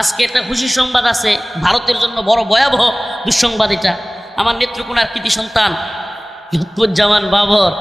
আজকে একটা খুশি সংবাদ আছে, ভারতের জন্য বড় ভয়াবহ দুঃসংবাদ এটা। আমার নেত্রকোনার কৃতি সন্তান, Lutfuzzaman Babar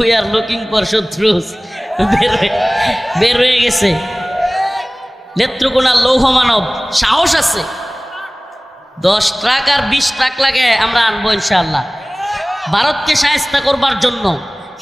we are looking for শত্রুস, বের হয়ে বের হয়ে গেছে। নেত্রকোনার লৌহ মানব, সাহস আছে। দশ ট্রাক আর বিশ ট্রাক লাগে, আমরা আনব ইনশাআল্লাহ। ভারতকে সায়স্তা করবার জন্য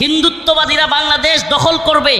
হিন্দুত্ববাদীরা বাংলাদেশ দখল করবে।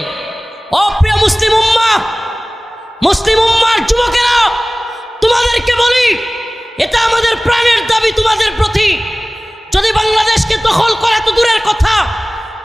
অপ্রিয় মুসলিম উম্মা মুসলিম উম্মার যুবকেরা, তোমাদেরকে বলি, এটা আমাদের প্রাণের দাবি তোমাদের প্রতি। যদি বাংলাদেশকে দখল করা তো দূরের কথা,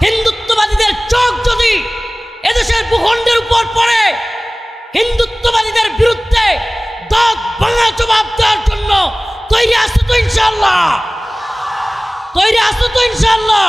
হিন্দুত্ববাদীদের চোখ যদি এদেশের ভূখণ্ডের উপর পড়ে, হিন্দুত্ববাদীদের বিরুদ্ধে দাঁত ভাঙা জবাব দেওয়ার জন্য তৈরি আছে তো ইনশাল্লাহ তৈরি আছে তো ইনশাল্লাহ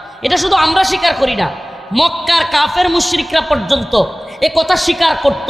এটা শুধু আমরা স্বীকার করি না। মক্কার কাফের মুশরিকরা পর্যন্ত এ কথা স্বীকার করত।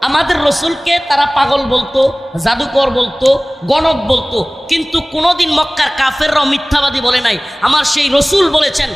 আমাদের রসুলকে তারা পাগল বলতো, জাদুকর বলতো, গণক বলতো। কিন্তু কোনোদিন মক্কার কাফেররাও মিথ্যাবাদী বলে নাই। আমার সেই রসুল বলেছেন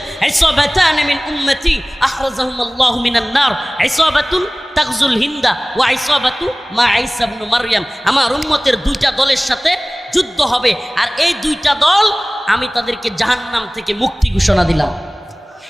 হিন্দা আইসাবাতু মা মারইয়াম। আমার উম্মতের দুইটা দলের সাথে যুদ্ধ হবে। আর এই দুইটা দল আমি তাদেরকে জাহান্নাম থেকে মুক্তি ঘোষণা দিলাম।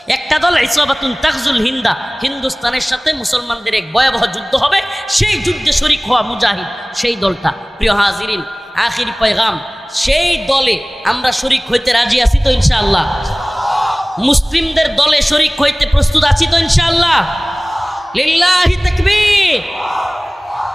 একটা দল ইসবাতুন তাকজুল হিন্দা, হিন্দুস্তানের সাথে মুসলমানদের এক ভয়াবহ যুদ্ধ হবে, সেই যুদ্ধে শরিক হওয়া মুজাহিদ, সেই দলটা। প্রিয় হাজিরিন, আখির পয়গাম, সেই দলে আমরা শরিক হইতে রাজি আছি তো ইনশাআল্লাহ। মুসলিমদের দলে শরিক হইতে প্রস্তুত আছি তো ইনশাআল্লাহ। লিল্লাহি তাকবীর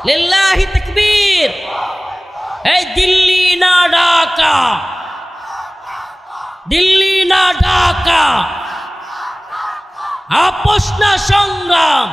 লিল্লাহি তাকবীর। এই দিল্লি না ঢাকা। দিল্লি না ঢাকা। আপোষ না সংগ্রাম।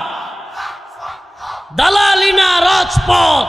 দালালি না রাজপথ।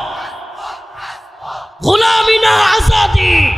গোলামি না আজাদি।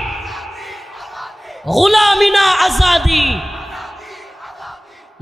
গোলামি না আজাদি।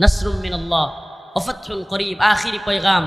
নসরুম মিনাল্লাহ ওফাতুল করিব আখিরি পয়গাম।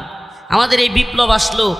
আমাদের এই বিপ্লব আসলো।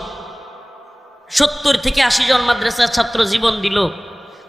সত্তর থেকে আশি জন মাদ্রাসার ছাত্র জীবন দিল।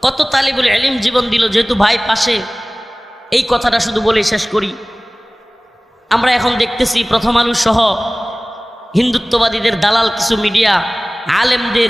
কত তালিবুল এলিম জীবন দিল, যেহেতু ভাই পাশে। এই কথাটা শুধু বলে শেষ করি। আমরা এখন দেখতেছি প্রথম আলু সহ হিন্দুত্ববাদীদের দালাল কিছু মিডিয়া, আলেমদের,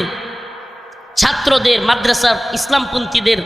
ছাত্রদের, মাদ্রাসার, ইসলামপন্থীদের,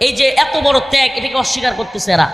এই যে এত বড় ত্যাগ, এটাকে অস্বীকার করতেছে এরা।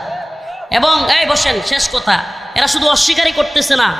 এবং, এই বসেন, শেষ কথা, এরা শুধু অস্বীকারই করতেছে না।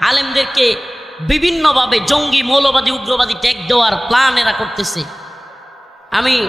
আলেমদেরকে বিভিন্নভাবে জঙ্গি, মৌলবাদী, উগ্রবাদী ট্যাগ দেওয়ার প্ল্যান এরা করতেছে। আমি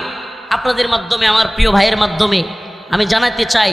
আপনাদের মাধ্যমে, আমার প্রিয় ভাইয়ের মাধ্যমে আমি জানাতে চাই,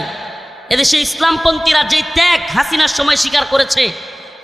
এদেশে ইসলামপন্থীরা যে ত্যাগ হাসিনার সময় স্বীকার করেছে।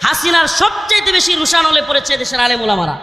হাসিনার সবচেয়ে বেশি রুশান হলে পড়েছে দেশের আলেমুলামারা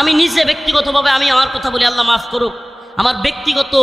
আমি নিজে ব্যক্তিগতভাবে আমি আমার কথা বলি, আল্লাহ মাফ করুক, আমার ব্যক্তিগত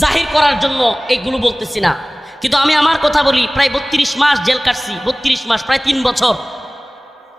জাহির করার জন্য এইগুলো বলতেছি না। কিন্তু আমি আমার কথা বলি, প্রায় বত্রিশ মাস জেল কাটছি, বত্রিশ মাস, প্রায় তিন বছর।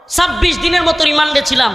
ছাব্বিশ দিনের মতো রিমান্ডে ছিলাম।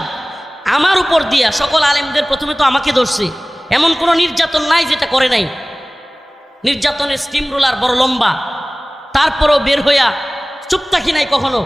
আমার উপর দিয়া সকল আলেমদের প্রথমে তো আমাকে ধরছে। এমন কোনো নির্যাতন নাই যেটা করে নাই। নির্যাতনের স্টিম রোলার বড় লম্বা। তারপরও বের হইয়া চুপ থাকি নাই কখনো।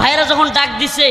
ভাইয়েরা যখন ডাক দিছে,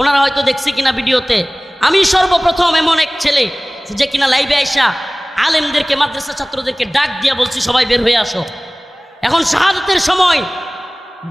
ওনারা হয়তো দেখছে কিনা ভিডিওতে, আমি সর্বপ্রথম এমন এক ছেলে যে কিনা লাইভে আইসা আলেমদেরকে, মাদ্রাসা ছাত্রদেরকে ডাক দিয়া বলছি, সবাই বের হয়ে আসো। এখন শাহাদতের সময়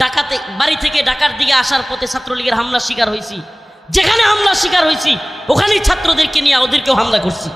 ডাকাতে, বাড়ি থেকে ডাকার দিকে আসার পথে ছাত্রলীগের হামলা শিকার হয়েছি যেখানে হামলা শিকার হয়েছি ওখানেই ছাত্রদেরকে নিয়ে ওদেরকেও হামলা করছি।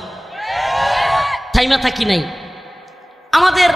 থাইমা থাকি নাই। আমাদের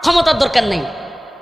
ক্ষমতার দরকার নেই।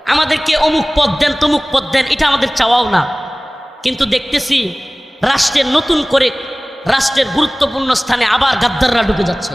আমাদেরকে অমুক পদ দেন, তমুক পদ দেন, এটা আমাদের চাওয়াও না। কিন্তু দেখতেছি রাষ্ট্রের নতুন করে রাষ্ট্রের গুরুত্বপূর্ণ স্থানে আবার গাদ্দাররা ঢুকে যাচ্ছে।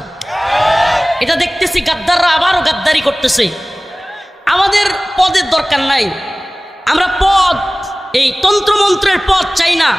এটা দেখতেছি গাদ্দাররা আবারও গাদ্দারি করতেছে। আমাদের পদের দরকার নাই। আমরা পদ, এই তন্ত্রমন্ত্রের পদ চাই না।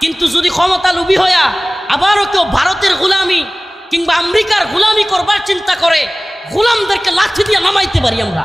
কিন্তু যদি ক্ষমতা লুবি হইয়া আবারও কেউ ভারতের গোলামি কিংবা আমেরিকার গোলামি করবার চিন্তা করে গোলামদেরকে লাঠি দিয়ে নামাইতে পারি আমরা।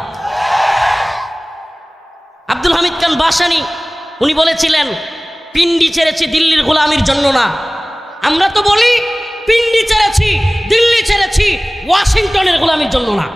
আব্দুল হামিদ খান বাসানি, উনি বলেছিলেন, পিন্ডি ছেড়েছি দিল্লির গোলামির জন্য না। আমরা তো বলি, পিন্ডি ছেড়েছি, দিল্লি ছেড়েছি, ওয়াশিংটনের গোলামির জন্য না।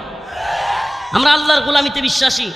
আমরা আল্লাহর গোলামিতে বিশ্বাসী।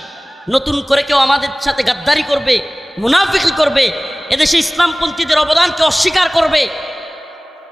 নতুন করে কেউ আমাদের সাথে গাদ্দারি করবে, মুনাফিকি করবে, এদেশে ইসলামপন্থীদের অবদানকে অস্বীকার করবে,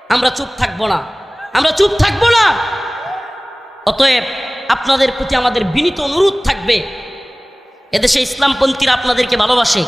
আমরা চুপ থাকব না। আমরা চুপ থাকব না। অতএব আপনাদের প্রতি আমাদের বিনীত অনুরোধ থাকবে। এদেশে ইসলামপন্থীরা আপনাদেরকে ভালোবাসে।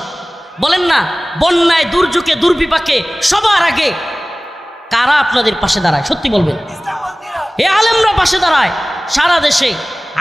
বলেন না বন্যায় দুর্যোগে দুর্বিপাকে সবার আগে কারা আপনাদের পাশে দাঁড়ায়? সত্যি বলবেন। এ আলেমরা পাশে দাঁড়ায়। সারা দেশে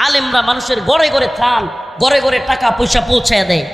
আলেমরা মানুষের গড়ে গড়ে ত্রাণ গড়ে গড়ে টাকা পয়সা পৌঁছায় দেয়।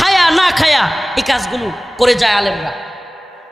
খায়া না খায়া এই কাজগুলো করে যায় আলেমরা।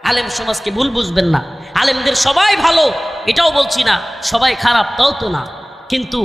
আলেম সমাজকে ভুল বুঝবেন না। আলেমদের সবাই ভালো এটাও বলছি না, সবাই খারাপ, তাও তো না। কিন্তু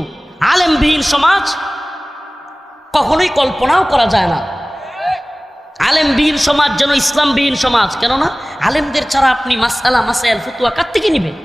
আলেমবিহীন সমাজ কখনোই কল্পনাও করা যায় না। আলেমবিহীন সমাজ যেন ইসলামবিহীন সমাজ, কেননা আলেমদের ছাড়া আপনি মাসালা, মাসাইল, ফতুয়া কার থেকে নেবেন?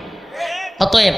অতএব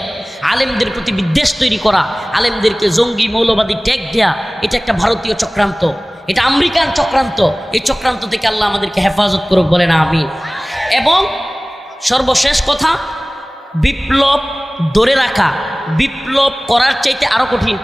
আলেমদের প্রতি বিদ্বেষ তৈরি করা, আলেমদেরকে জঙ্গি, মৌলবাদী ট্যাগ দেয়া, এটা একটা ভারতীয় চক্রান্ত। এটা আমেরিকান চক্রান্ত। এই চক্রান্ত থেকে আল্লাহ আমাদেরকে হেফাজত করুক বলে না আমি এবং সর্বশেষ কথা বিপ্লব ধরে রাখা, বিপ্লব করার চাইতে আরও কঠিন।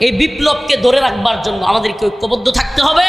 এই বিপ্লবকে ধরে রাখবার জন্য আমাদেরকে ঐক্যবদ্ধ থাকতে হবে,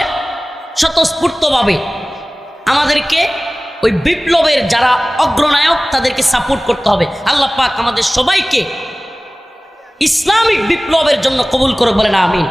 স্বতঃস্ফূর্তভাবে। আমাদেরকে ওই বিপ্লবের যারা অগ্রনায়ক, তাদেরকে সাপোর্ট করতে হবে। আল্লাহ পাক আমাদের সবাইকে ইসলামিক বিপ্লবের জন্য কবুল করে বলেন, আমিন।